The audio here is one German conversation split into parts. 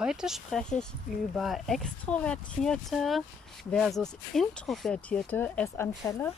Heute spreche ich über extrovertierte versus introvertierte Essanfälle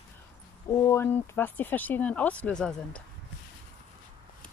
und was die verschiedenen Auslöser sind.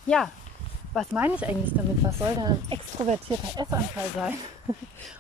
Ja, was meine ich eigentlich damit? Was soll denn ein extrovertierter Essanfall sein?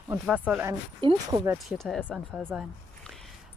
Und was soll ein introvertierter Essanfall sein?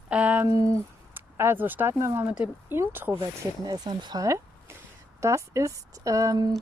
Ähm, also starten wir mal mit dem introvertierten Essanfall. Das ist ähm,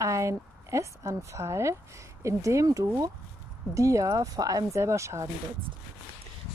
ein Essanfall, in dem du dir vor allem selber schaden willst.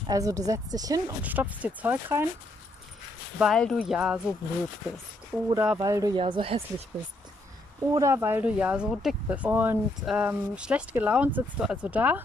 Also du setzt dich hin und stopfst dir Zeug rein, weil du ja so blöd bist oder weil du ja so hässlich bist oder weil du ja so dick bist. Und ähm, schlecht gelaunt sitzt du also da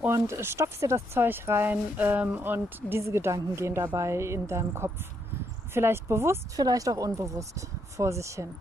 und stopfst dir das Zeug rein ähm, und diese Gedanken gehen dabei in deinem Kopf. Vielleicht bewusst, vielleicht auch unbewusst vor sich hin.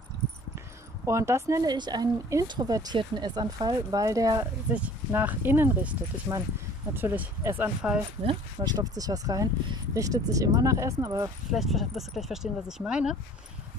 Und das nenne ich einen introvertierten Essanfall, weil der sich nach innen richtet. Ich meine, natürlich Essanfall, ne? man stopft sich was rein, richtet sich immer nach Essen, aber vielleicht wirst du gleich verstehen, was ich meine.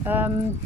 Ähm,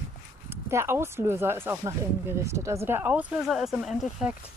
der Auslöser ist auch nach innen gerichtet. Also der Auslöser ist im Endeffekt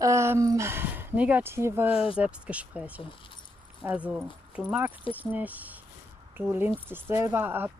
ähm, negative Selbstgespräche. Also du magst dich nicht, du lehnst dich selber ab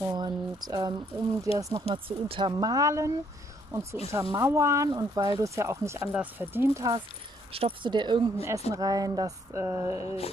und ähm, um dir das nochmal zu untermalen und zu untermauern und weil du es ja auch nicht anders verdient hast, stopfst du dir irgendein Essen rein, das äh,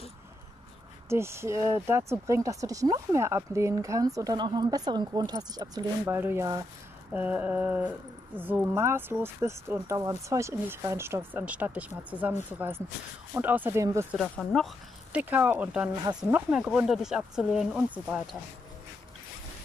dich äh, dazu bringt, dass du dich noch mehr ablehnen kannst und dann auch noch einen besseren Grund hast, dich abzulehnen, weil du ja äh, so maßlos bist und dauernd Zeug in dich reinstopfst, anstatt dich mal zusammenzureißen. Und außerdem bist du davon noch dicker und dann hast du noch mehr Gründe, dich abzulehnen und so weiter.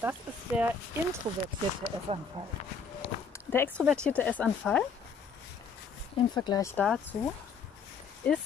Das ist der introvertierte Essanfall. Der extrovertierte Essanfall im Vergleich dazu ist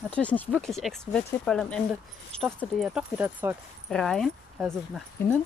natürlich nicht wirklich extrovertiert, weil am Ende stopfst du dir ja doch wieder Zeug rein, also nach innen.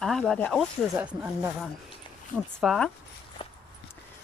Aber der Auslöser ist ein anderer. Und zwar,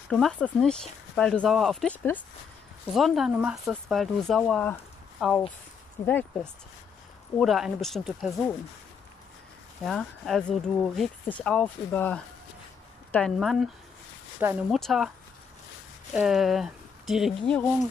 du machst es nicht, weil du sauer auf dich bist, sondern du machst es, weil du sauer auf die Welt bist oder eine bestimmte Person. Ja, also du regst dich auf über deinen Mann, deine Mutter, äh, die Regierung,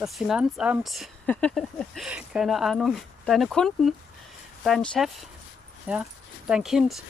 das Finanzamt, keine Ahnung, deine Kunden, deinen Chef, ja, dein Kind.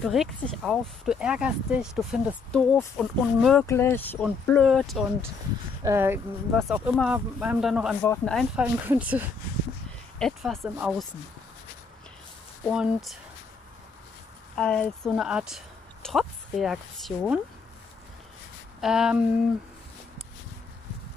Du regst dich auf, du ärgerst dich, du findest doof und unmöglich und blöd und äh, was auch immer einem da noch an Worten einfallen könnte. Etwas im Außen. Und als so eine Art Trotzreaktion ähm,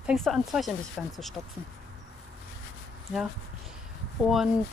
fängst du an, Zeug in dich reinzustopfen. Ja. Und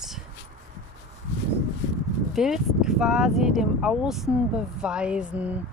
willst quasi dem Außen beweisen,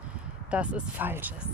dass es falsch ist.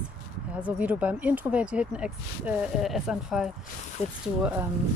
Ja, so wie du beim introvertierten Ex äh, Essanfall willst du ähm,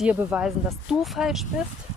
dir beweisen, dass du falsch bist.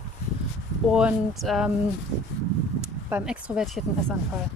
Und ähm, beim extrovertierten Essanfall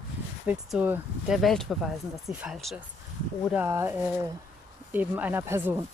willst du der Welt beweisen, dass sie falsch ist. Oder äh, eben einer Person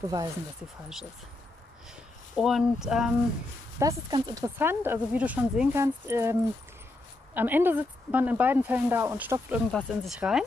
beweisen, dass sie falsch ist. Und ähm, das ist ganz interessant. Also wie du schon sehen kannst, ähm, am Ende sitzt man in beiden Fällen da und stopft irgendwas in sich rein.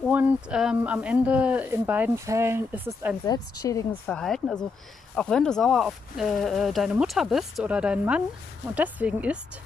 Und ähm, am Ende in beiden Fällen ist es ein selbstschädigendes Verhalten. Also auch wenn du sauer auf äh, deine Mutter bist oder deinen Mann und deswegen isst,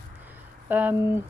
ähm,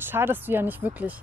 schadest du ja nicht wirklich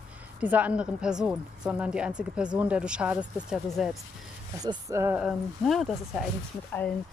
dieser anderen Person, sondern die einzige Person, der du schadest, bist ja du selbst. Das ist, äh, ähm, ne, das ist ja eigentlich mit allen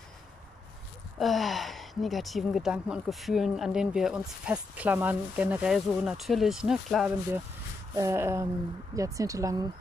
äh, negativen Gedanken und Gefühlen, an denen wir uns festklammern, generell so natürlich. Ne? Klar, wenn wir äh, ähm, jahrzehntelang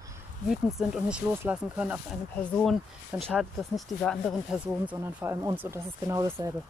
wütend sind und nicht loslassen können auf eine Person, dann schadet das nicht dieser anderen Person, sondern vor allem uns. Und das ist genau dasselbe.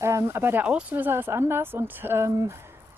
Ähm, aber der Auslöser ist anders und ähm,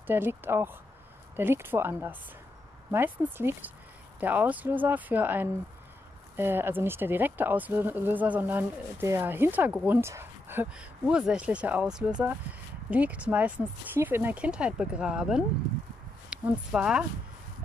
der liegt auch, der liegt woanders. Meistens liegt der Auslöser für ein, äh, also nicht der direkte Auslöser, sondern der Hintergrund, ursächliche Auslöser, liegt meistens tief in der Kindheit begraben. Und zwar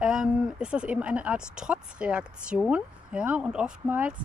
ähm, ist das eben eine Art Trotzreaktion. Ja, und oftmals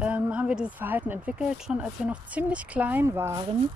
ähm, haben wir dieses Verhalten entwickelt, schon als wir noch ziemlich klein waren,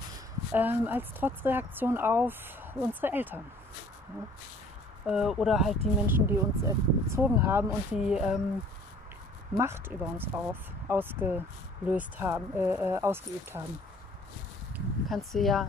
ähm, als Trotzreaktion auf unsere Eltern. Ja. äh, oder halt die Menschen, die uns erzogen haben und die ähm, Macht über uns auf, ausgelöst haben, äh, äh, ausgeübt haben. Kannst du ja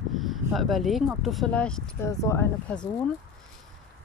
mal überlegen, ob du vielleicht äh, so eine Person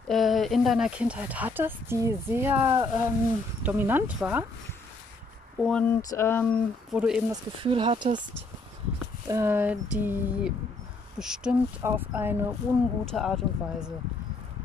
äh, in deiner Kindheit hattest, die sehr ähm, dominant war und ähm, wo du eben das Gefühl hattest, äh, die bestimmt auf eine ungute Art und Weise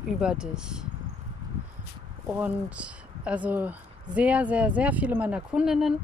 über dich. Und also sehr, sehr, sehr viele meiner Kundinnen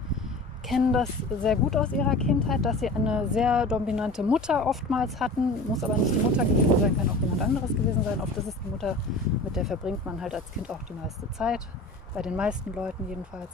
kennen das sehr gut aus ihrer Kindheit, dass sie eine sehr dominante Mutter oftmals hatten. Muss aber nicht die Mutter gewesen sein, kann auch jemand anderes gewesen sein. Oft ist es die Mutter, mit der verbringt man halt als Kind auch die meiste Zeit. Bei den meisten Leuten jedenfalls.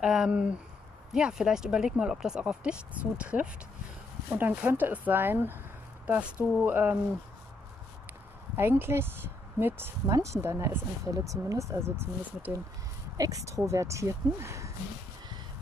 Ähm, ja, vielleicht überleg mal, ob das auch auf dich zutrifft. Und dann könnte es sein, dass du ähm, eigentlich mit manchen deiner Essanfälle zumindest, also zumindest mit den Extrovertierten,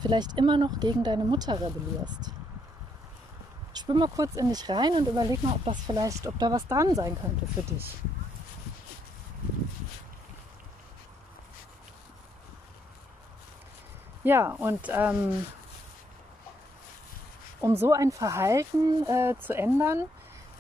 vielleicht immer noch gegen deine Mutter rebellierst. Spür mal kurz in dich rein und überleg mal, ob das vielleicht, ob da was dran sein könnte für dich. Ja, und ähm, um so ein Verhalten äh, zu ändern,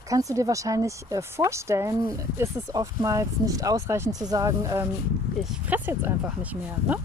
kannst du dir wahrscheinlich äh, vorstellen, ist es oftmals nicht ausreichend zu sagen, ähm, ich fresse jetzt einfach nicht mehr. Ne?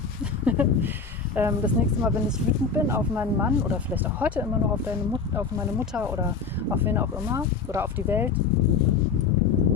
ähm, das nächste Mal, wenn ich wütend bin auf meinen Mann oder vielleicht auch heute immer noch auf, deine Mut auf meine Mutter oder auf wen auch immer oder auf die Welt,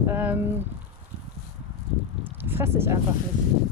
ähm, fresse ich einfach nicht.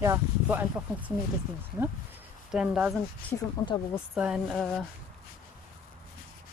Ja, so einfach funktioniert es nicht. Ne? Denn da sind tief im Unterbewusstsein äh,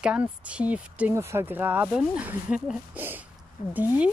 ganz tief Dinge vergraben, die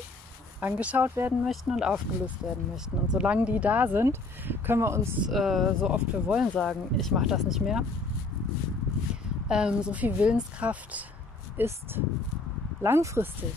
angeschaut werden möchten und aufgelöst werden möchten. Und solange die da sind, können wir uns äh, so oft wir wollen sagen, ich mache das nicht mehr. Ähm, so viel Willenskraft ist langfristig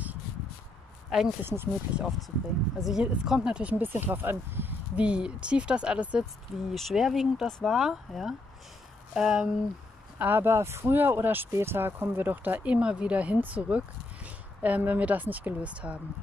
eigentlich nicht möglich aufzubringen. Also hier, es kommt natürlich ein bisschen drauf an, wie tief das alles sitzt, wie schwerwiegend das war. Ja? Ähm, aber früher oder später kommen wir doch da immer wieder hin zurück, ähm, wenn wir das nicht gelöst haben.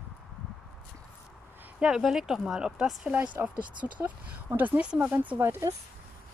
Ja, überleg doch mal, ob das vielleicht auf dich zutrifft. Und das nächste Mal, wenn es soweit ist,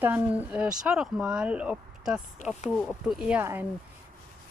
dann äh, schau doch mal, ob, das, ob, du, ob du eher einen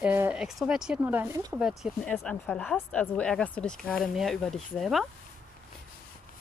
äh, extrovertierten oder einen introvertierten Essanfall hast. Also ärgerst du dich gerade mehr über dich selber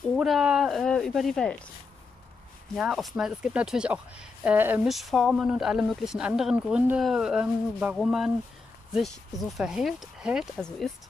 oder äh, über die Welt. Ja, oftmals, es gibt natürlich auch äh, Mischformen und alle möglichen anderen Gründe, ähm, warum man sich so verhält, hält, also isst,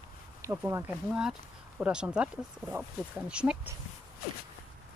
obwohl man keinen Hunger hat oder schon satt ist oder obwohl es gar nicht schmeckt.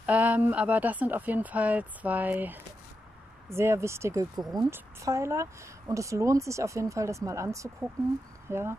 Ähm, aber das sind auf jeden Fall zwei sehr wichtige Grundpfeiler und es lohnt sich auf jeden Fall, das mal anzugucken, ja,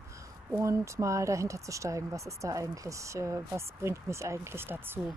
und mal dahinter zu steigen, was ist da eigentlich, äh, was bringt mich eigentlich dazu.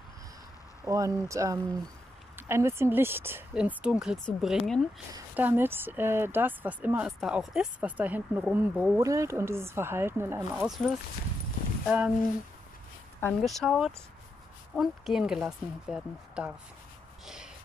Und ähm, ein bisschen Licht ins Dunkel zu bringen, damit äh, das, was immer es da auch ist, was da hinten rum brodelt und dieses Verhalten in einem auslöst, ähm, angeschaut und gehen gelassen werden darf.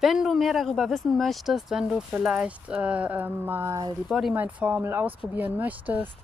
Wenn du mehr darüber wissen möchtest, wenn du vielleicht äh, äh mal die Body-Mind-Formel ausprobieren möchtest,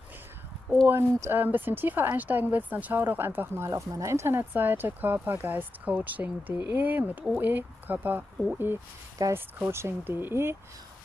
und äh, ein bisschen tiefer einsteigen willst, dann schau doch einfach mal auf meiner Internetseite körpergeistcoaching.de mit OE, Körper OE, geistcoaching.de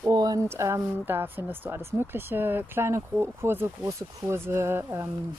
und ähm, da findest du alles Mögliche, kleine Gro Kurse, große Kurse, ähm,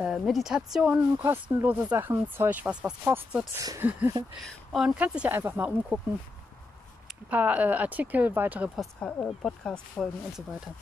äh, Meditationen, kostenlose Sachen, Zeug, was was kostet. Und kannst dich ja einfach mal umgucken. Ein paar äh, Artikel, weitere äh, Podcast-Folgen und so weiter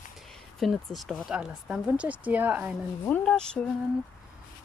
findet sich dort alles. Dann wünsche ich dir einen wunderschönen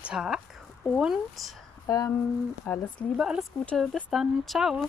Tag und ähm, alles Liebe, alles Gute. Bis dann. Ciao.